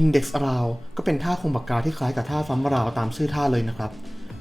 Index Around ก็เป็นท่าคงปากกาที่คล้ายกับท่าฟัมราวตามชื่อท่าเลยนะครับ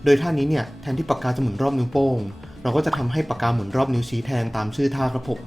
โดยท่านี้เนี่ยแทนที่ปากกาจะหมุนรอบนิ้วโป้ง เราก็จะทำให้ปากกาหมุนรอบนิ้วชี้แทนตามชื่อท่าครับผม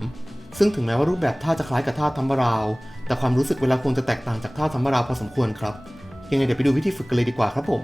ซึ่งถึงแม้ว่ารูปแบบท่าจะคล้ายกับท่าทัมราว แต่ความรู้สึกเวลาควรจะแตกต่างจากท่าทัมราวพอสมควรครับ ยังไงเดี๋ยวไปดูวิธีฝึกกันเลยดีกว่าครับผม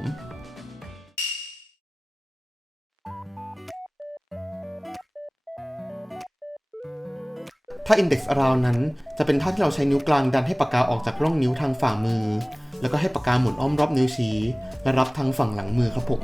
ถ้า index around นั้น จะเป็นท่าที่เราใช้นิ้วกลางดันให้ปากกาออกจากร่องนิ้วทางฝ่ามือ แล้วก็ให้ปากกาหมุนอ้อมรอบนิ้วชี้ และรับทางฝั่งหลังมือครับผม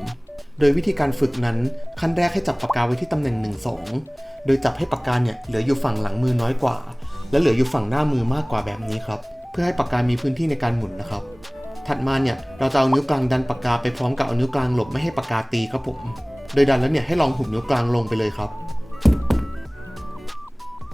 โดยวิธีการฝึกนั้น ขั้นแรกให้จับปากกาไว้ที่ตำแหน่ง 1 2 โดยจับให้ปากกาเนี่ยเหลืออยู่ฝั่งหลังมือน้อยกว่า และเหลืออยู่ฝั่งหน้ามือมากกว่าแบบนี้ครับ เพื่อให้ปากกามีพื้นที่ในการหมุนนะครับ ถัดมาเนี่ยเราจะเอานิ้วกลางดันปากกาไปพร้อมกับเอานิ้วกลางหลบไม่ให้ปากกาตีครับผม โดยดันแล้วเนี่ยให้ลองหุบนิ้วกลางลงไปเลยครับ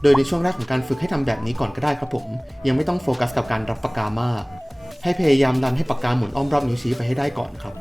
โดยในช่วงแรกของการฝึกให้ทำแบบนี้ก่อนก็ได้ครับผม ยังไม่ต้องโฟกัสกับการรับปากกามาก ให้พยายามดันให้ปากกาหมุนอ้อมรอบนิ้วชี้ไปให้ได้ก่อนครับ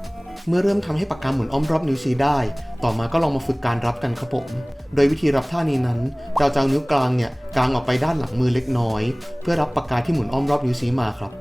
เมื่อเริ่มทำให้ปากกาหมุนอ้อมรอบนิ้วชี้ได้ ต่อมาก็ลองมาฝึกการรับกันครับผม โดยวิธีรับท่านี้นั้น เราจะเอานิ้วกลางเนี่ยกางออกไปด้านหลังมือเล็กน้อย เพื่อรับปากกาที่หมุนอ้อมรอบนิ้วชี้มาครับ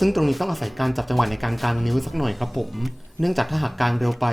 ซึ่งตรงนี้ต้องอาศัยการจับจังหวะในการกางนิ้วสักหน่อยครับผม เนื่องจากถ้าหากกางเร็วไป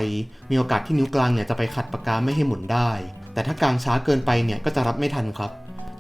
มีโอกาสที่นิ้วกลางเนี่ยจะไปขัดปากกาไม่ให้หมุนได้ แต่ถ้ากางช้าเกินไปเนี่ยก็จะรับไม่ทันครับ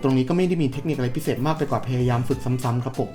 ตรงนี้ก็ไม่ได้มีเทคนิคอะไรพิเศษมากไปกว่าพยายามฝึกซ้ำๆครับผม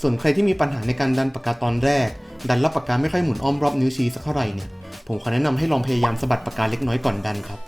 ส่วนใครที่มีปัญหาในการดันปากกาตอนแรก ดันแล้วปากกาไม่ค่อยหมุนอ้อมรอบนิ้วชี้สักเท่าไหร่เนี่ย ผมขอแนะนำให้ลองพยายามสะบัดปากกาเล็กน้อยก่อนดันครับ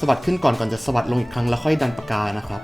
สะบัดขึ้นก่อนก่อนจะสะบัดลงอีกครั้งแล้วค่อยดันปากกานะครับ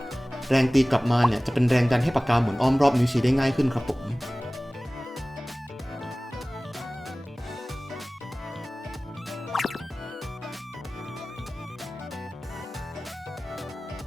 แรงตีกลับมาเนี่ยจะเป็นแรงดันให้ปากกาหมุนอ้อมรอบนิ้วชี้ได้ง่ายขึ้นครับผม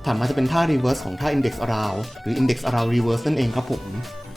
ถัดมาจะเป็นท่า reverse ของท่า index around หรือ index around reverse นั่นเองครับผม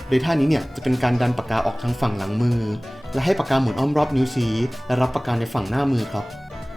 โดยท่านี้เนี่ยจะเป็นการดันปากกาออกทางฝั่งหลังมือ และให้ปากกาหมุนอ้อมรอบนิ้วชี้ และรับปากกาในฝั่งหน้ามือครับ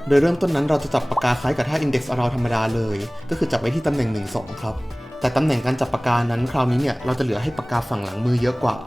โดยเริ่มต้นนั้นเราจะจับปากกาคล้ายกับท่า index around ธรรมดาเลย ก็คือจับไว้ที่ตำแหน่ง 1 2 ครับ แต่ตำแหน่งการจับปากกานั้นคราวนี้เนี่ยเราจะเหลือให้ปากกาฝั่งหลังมือเยอะกว่า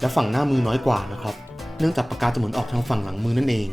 และฝั่งหน้ามือน้อยกว่านะครับ เนื่องจากปากกาจะหมุนออกทางฝั่งหลังมือนั่นเอง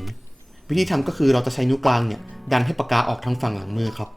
วิธีทำก็คือเราจะใช้นิ้วกลางเนี่ยดันให้ปากกาออกทางฝั่งหลังมือครับ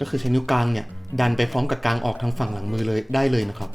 ก็คือใช้นิ้วกลางเนี่ยดันไปพร้อมกับกลางออกทางฝั่งหลังมือเลยได้เลยนะครับ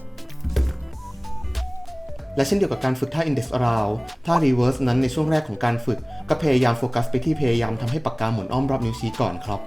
และเช่นเดียวกับการฝึกท่า index around ท่า reverse นั้นในช่วงแรกของการฝึก ก็พยายามโฟกัสไปที่พยายามทำให้ปากกาหมุนอ้อมรอบนิ้วชี้ก่อนครับ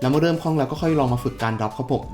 แล้วเมื่อเริ่มคล่องแล้วก็ค่อยลองมาฝึกการรับครับผม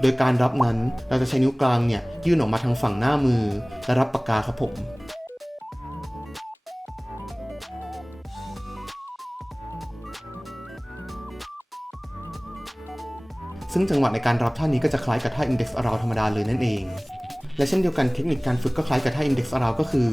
โดยการรับนั้นเราจะใช้นิ้วกลางเนี่ยยื่นออกมาทางฝั่งหน้ามือ และรับปากกาครับผม ซึ่งจังหวะในการรับท่านี้ก็จะคล้ายกับท่า index around ธรรมดาเลยนั่นเอง และเช่นเดียวกันเทคนิคการฝึกก็คล้ายกับท่า index around ก็คือ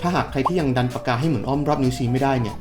ถ้าหากใครที่ยังดันปากกาให้หมุนอ้อมรอบนิ้วชี้ไม่ได้เนี่ย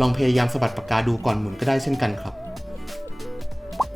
ลองพยายามสะบัดปากกาดูก่อนหมุนก็ได้เช่นกันครับ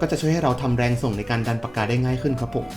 ก็จะช่วยให้เราทำแรงส่งในการดันปากกาได้ง่ายขึ้นครับผม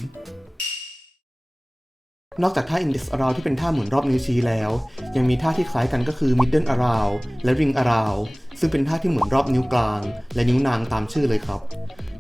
นอกจากท่า index around ที่เป็นท่าหมุนรอบนิ้วชี้แล้ว ยังมีท่าที่คล้ายกันก็คือ middle around และ ring around ซึ่งเป็นท่าที่หมุนรอบนิ้วกลาง และนิ้วนางตามชื่อเลยครับ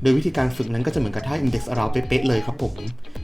ดยวิธีการฝึกนั้นก็จะเหมือนกับท่า index around เป๊ะๆเลยครับผม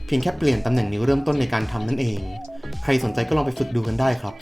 เพียงแค่เปลี่ยนตำแหน่งนิ้วเริ่มต้นในการทำนั่นเอง ใครสนใจก็ลองไปฝึกดูกันได้ครับ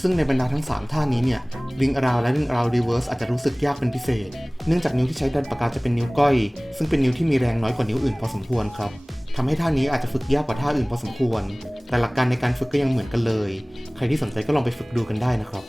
ซึ่งในบรรดาทั้ง 3 ท่านี้เนี่ย ring around และ ring around reverse อาจจะรู้สึกยากเป็นพิเศษ เนื่องจากนิ้วที่ใช้ดันปากกาจะเป็นนิ้วก้อย ซึ่งเป็นนิ้วที่มีแรงน้อยกว่านิ้วอื่นพอสมควรครับทำให้ท่านี้อาจจะฝึกยากกว่าท่าอื่นพอสมควร แต่หลักการในการฝึกก็ยังเหมือนกันเลย ใครที่สนใจก็ลองไปฝึกดูกันได้นะครับ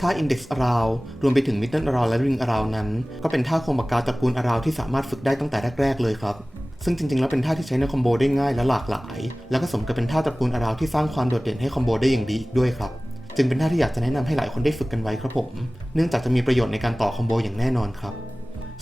ท่า index around รวมไปถึง middle around และ ring around นั้น ก็เป็นท่าโคมปากกาตระกูล around ที่สามารถฝึกได้ตั้งแต่แรก ๆ เลยครับ ซึ่งจริงๆ แล้วเป็นท่าที่ใช้ในคอมโบได้ง่ายและหลากหลาย แล้วก็สมกับเป็นท่าตระกูล around ที่สร้างความโดดเด่นให้คอมโบได้อย่างดีอีกด้วยครับ จึงเป็นท่าที่อยากจะแนะนำให้หลายคนได้ฝึกกันไว้ครับผม เนื่องจากจะมีประโยชน์ในการต่อคอมโบอย่างแน่นอนครับ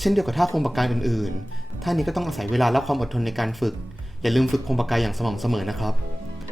เช่นเดียวกับท่าโคมปากกาอื่นๆ ท่านี้ก็ต้องอาศัยเวลาและความอดทนในการฝึก อย่าลืมฝึกโคมปากกาอย่างสม่ำเสมอนะครับ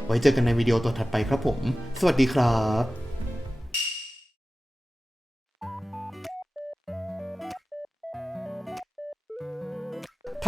ไว้เจอกันในวิดีโอตัวถัดไปครับผม สวัสดีครับ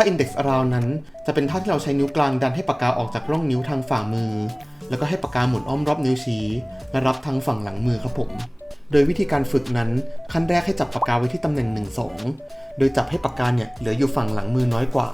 ถ้า index around นั้น จะเป็นท่าที่เราใช้นิ้วกลางดันให้ปากกาออกจากร่องนิ้วทางฝ่ามือ แล้วก็ให้ปากกาหมุนอ้อมรอบนิ้วชี้ และรับทางฝั่งหลังมือครับผม โดยวิธีการฝึกนั้นขั้นแรกให้จับปากกาไว้ที่ตำแหน่ง 1 2 โดยจับให้ปากกาเนี่ยเหลืออยู่ฝั่งหลังมือน้อยกว่า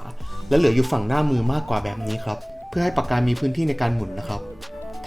และเหลืออยู่ฝั่งหน้ามือมากกว่าแบบนี้ครับ เพื่อให้ปากกามีพื้นที่ในการหมุนนะครับ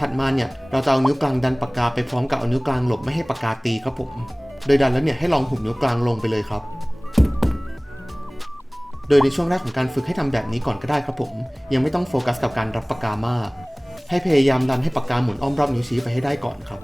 ถัดมาเนี่ยเราจะเอานิ้วกลางดันปากกาไปพร้อมกับเอานิ้วกลางหลบไม่ให้ปากกาตีครับผม โดยดันแล้วเนี่ยให้ลองหุบนิ้วกลางลงไปเลยครับ โดยในช่วงแรกของการฝึกให้ทำแบบนี้ก่อนก็ได้ครับผม ยังไม่ต้องโฟกัสกับการรับปากกามาก ให้พยายามดันให้ปากกาหมุนอ้อมรอบนิ้วชี้ไปให้ได้ก่อนครับ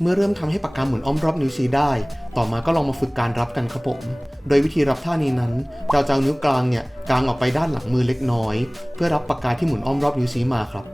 เมื่อเริ่มทำให้ปากกาหมุนอ้อมรอบนิ้วชี้ได้ ต่อมาก็ลองมาฝึกการรับกันครับผม โดยวิธีรับท่านี้นั้น เราจะเอานิ้วกลางเนี่ยกางออกไปด้านหลังมือเล็กน้อย เพื่อรับปากกาที่หมุนอ้อมรอบนิ้วชี้มาครับ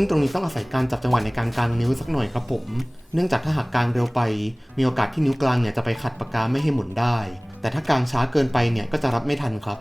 ซึ่งตรงนี้ต้องอาศัยการจับจังหวะในการกางนิ้วสักหน่อยครับผม เนื่องจากถ้าหากกางเร็วไป มีโอกาสที่นิ้วกลางเนี่ยจะไปขัดปากกาไม่ให้หมุนได้ แต่ถ้ากางช้าเกินไปเนี่ยก็จะรับไม่ทันครับ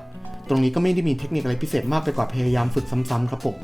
ตรงนี้ก็ไม่ได้มีเทคนิคอะไรพิเศษมากไปกว่าพยายามฝึกซ้ำๆครับผม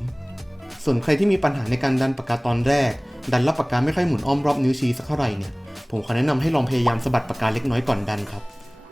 ส่วนใครที่มีปัญหาในการดันปากกาตอนแรก ดันแล้วปากกาไม่ค่อยหมุนอ้อมรอบนิ้วชี้สักเท่าไหร่เนี่ย ผมขอแนะนำให้ลองพยายามสะบัดปากกาเล็กน้อยก่อนดันครับ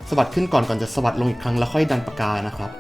สะบัดขึ้นก่อนก่อนจะสะบัดลงอีกครั้งแล้วค่อยดันปากกานะครับ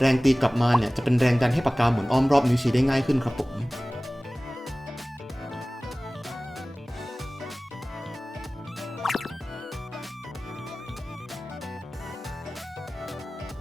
แรงตีกลับมาเนี่ยจะเป็นแรงดันให้ปากกาหมุนอ้อมรอบนิ้วชี้ได้ง่ายขึ้นครับผม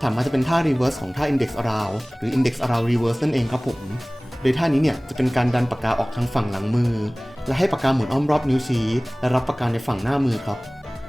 ถัดมาจะเป็นท่า reverse ของท่า index around หรือ index around reverse นั่นเองครับผม โดยท่านี้เนี่ยจะเป็นการดันปากกาออกทางฝั่งหลังมือ และให้ปากกาหมุนอ้อมรอบนิ้วชี้ และรับปากกาในฝั่งหน้ามือครับ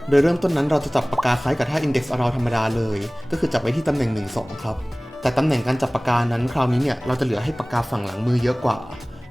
โดยเริ่มต้นนั้นเราจะจับปากกาคล้ายกับท่า index around ธรรมดาเลย ก็คือจับไว้ที่ตำแหน่ง 1 2 ครับ แต่ตำแหน่งการจับปากกานั้นคราวนี้เนี่ยเราจะเหลือให้ปากกาฝั่งหลังมือเยอะกว่า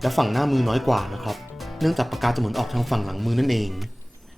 และฝั่งหน้ามือน้อยกว่านะครับ เนื่องจากปากกาจะหมุนออกทางฝั่งหลังมือนั่นเอง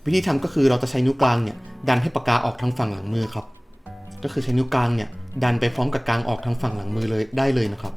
วิธีทำก็คือเราจะใช้นิ้วกลางเนี่ยดันให้ปากกาออกทางฝั่งหลังมือครับ ก็คือใช้นิ้วกลางเนี่ยดันไปพร้อมกับกลางออกทางฝั่งหลังมือเลยได้เลยนะครับ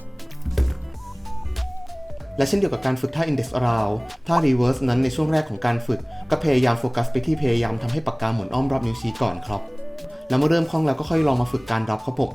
และเช่นเดียวกับการฝึกท่า index around ท่า reverse นั้นในช่วงแรกของการฝึก ก็พยายามโฟกัสไปที่พยายามทำให้ปากกาหมุนอ้อมรอบนิ้วชี้ก่อนครับ แล้วเมื่อเริ่มคล่องแล้วก็ค่อยลองมาฝึกการรับครับผม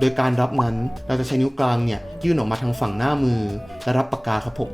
โดยการรับนั้นเราจะใช้นิ้วกลางเนี่ยยื่นออกมาทางฝั่งหน้ามือ และรับปากกาครับผม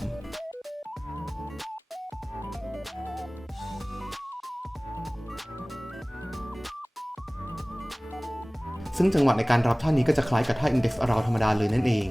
ซึ่งจังหวะในการรับท่านี้ก็จะคล้ายกับท่า index around ธรรมดาเลยนั่นเอง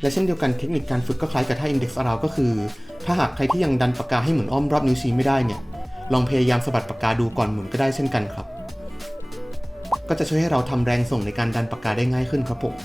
และเช่นเดียวกันเทคนิคการฝึกก็คล้ายกับท่า index around ก็คือ ถ้าหากใครที่ยังดันปากกาให้หมุนอ้อมรอบนิ้วชี้ไม่ได้เนี่ย ลองพยายามสะบัดปากกาดูก่อนหมุนก็ได้เช่นกันครับ ก็จะช่วยให้เราทำแรงส่งในการดันปากกาได้ง่ายขึ้นครับผม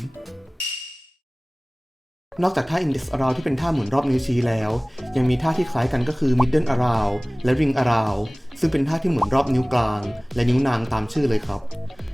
นอกจากท่า index around ที่เป็นท่าหมุนรอบนิ้วชี้แล้ว ยังมีท่าที่คล้ายกันก็คือ middle around และ ring around ซึ่งเป็นท่าที่หมุนรอบนิ้วกลาง และนิ้วนางตามชื่อเลยครับ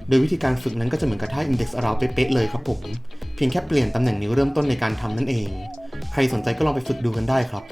โดยวิธีการฝึกนั้นก็จะเหมือนกับท่า index around เป๊ะๆเลยครับผม เพียงแค่เปลี่ยนตำแหน่งนิ้วเริ่มต้นในการทำนั่นเอง ใครสนใจก็ลองไปฝึกดูกันได้ครับ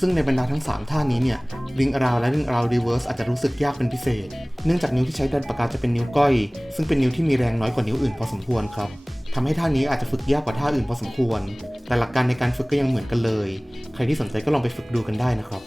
ซึ่งในบรรดาทั้ง 3 ท่านี้เนี่ย ring around และ ring around reverse อาจจะรู้สึกยากเป็นพิเศษ เนื่องจากนิ้วที่ใช้ดันปากกาจะเป็นนิ้วก้อย ซึ่งเป็นนิ้วที่มีแรงน้อยกว่านิ้วอื่นพอสมควรครับทำให้ท่านี้อาจจะฝึกยากกว่าท่าอื่นพอสมควร แต่หลักการในการฝึกก็ยังเหมือนกันเลย ใครที่สนใจก็ลองไปฝึกดูกันได้นะครับ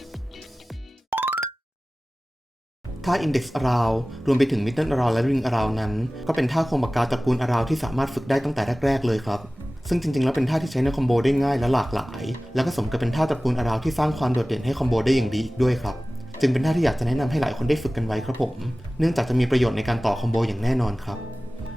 ท่า index around รวมไปถึง middle around และ ring around นั้น ก็เป็นท่าโคมปากกาตระกูล around ที่สามารถฝึกได้ตั้งแต่แรก ๆ เลยครับ ซึ่งจริง ๆ แล้วเป็นท่าที่ใช้ในคอมโบได้ง่ายและหลากหลาย แล้วก็สมกับเป็นท่าตระกูล around ที่สร้างความโดดเด่นให้คอมโบได้อย่างดีอีกด้วยครับ จึงเป็นท่าที่อยากจะแนะนำให้หลายคนได้ฝึกกันไว้ครับผม เนื่องจากจะมีประโยชน์ในการต่อคอมโบอย่างแน่นอนครับ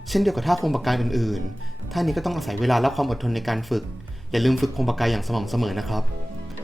เช่นเดียวกับท่าโคมปากกาอื่นๆ ท่านี้ก็ต้องอาศัยเวลาและความอดทนในการฝึก อย่าลืมฝึกโคมปากกาอย่างสม่ำเสมอนะครับ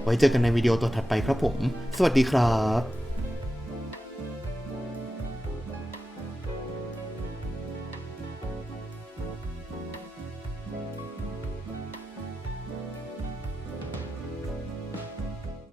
ไว้เจอกันในวิดีโอตัวถัดไปครับผม สวัสดีครับ